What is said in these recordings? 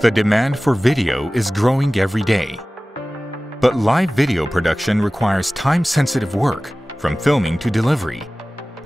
The demand for video is growing every day. But live video production requires time-sensitive work, from filming to delivery.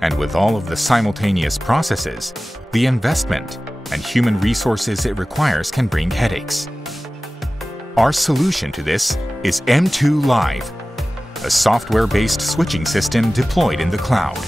And with all of the simultaneous processes, the investment and human resources it requires can bring headaches. Our solution to this is M2 Live, a software-based switching system deployed in the cloud.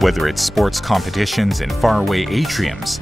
Whether it's sports competitions in faraway atriums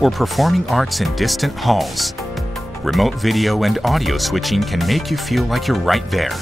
or performing arts in distant halls, remote video and audio switching can make you feel like you're right there.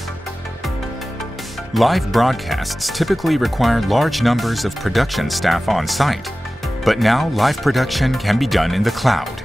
Live broadcasts typically require large numbers of production staff on site, but now live production can be done in the cloud.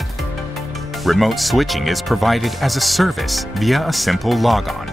Remote switching is provided as a service via a simple logon.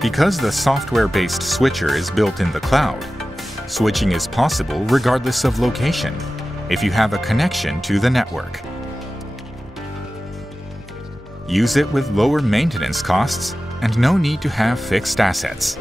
Because the software-based switcher is built in the cloud, switching is possible regardless of location if you have a connection to the network. Use it with lower maintenance costs and no need to have fixed assets.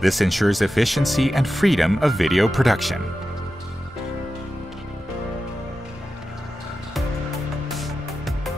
This ensures efficiency and freedom of video production.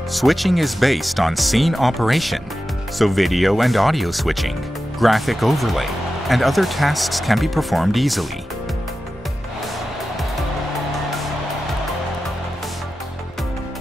Switching is based on scene operation, so video and audio switching, graphic overlay, and other tasks can be performed easily.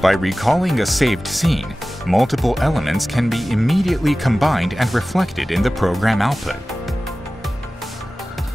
By recalling a saved scene, multiple elements can be immediately combined and reflected in the program output.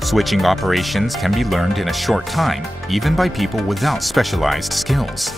Switching operations can be learned in a short time, even by people without specialized skills.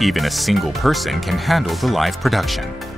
Even a single person can handle the live production.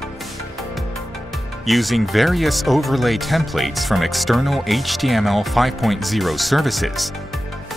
Using various overlay templates from external HTML 5.0 services,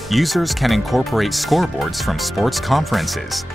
users can incorporate scoreboards from sports conferences,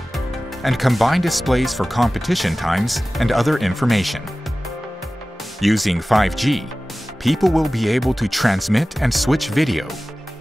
and combine displays for competition times and other information. Using 5G, people will be able to transmit and switch video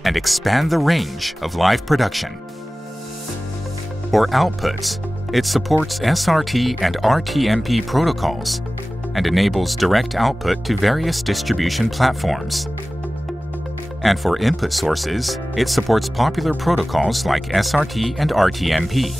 and expand the range of live production. For outputs, it supports SRT and RTMP protocols and enables direct output to various distribution platforms. And for input sources, it supports popular protocols like SRT and RTMP.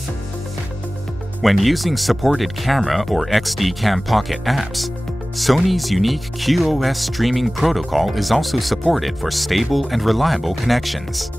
When using supported camera or XDCAM Pocket apps, Sony's unique QoS streaming protocol is also supported for stable and reliable connections.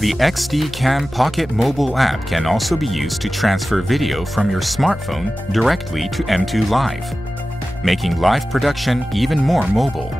The XDCAM Pocket mobile app can also be used to transfer video from your smartphone directly to M2 Live, making live production even more mobile.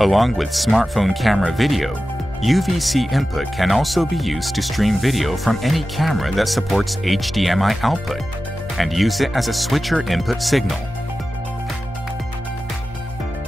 Along with smartphone camera video, UVC input can also be used to stream video from any camera that supports HDMI output and use it as a switcher input signal.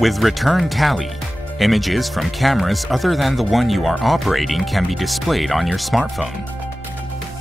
With Return Tally, images from cameras other than the one you are operating can be displayed on your smartphone.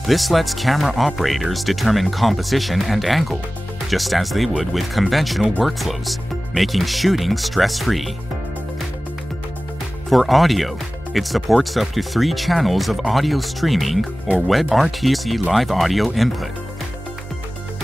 This lets camera operators determine composition and angle, just as they would with conventional workflows, making shooting stress-free. For audio, it supports up to three channels of audio streaming or WebRTC live audio input.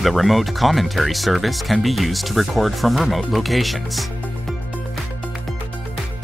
The remote commentary service can be used to record from remote locations.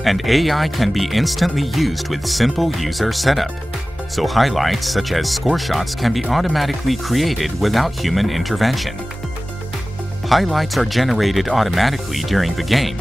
And AI can be instantly used with simple user setup, so highlights such as score shots can be automatically created without human intervention. Highlights are generated automatically during the game,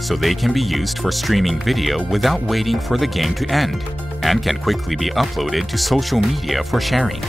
so they can be used for streaming video without waiting for the game to end, and can quickly be uploaded to social media for sharing.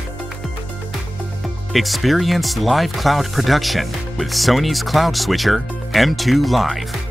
Experience live cloud production with Sony's Cloud Switcher M2 Live.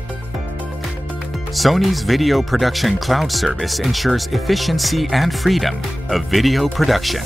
Sony's video production cloud service ensures efficiency and freedom of video production.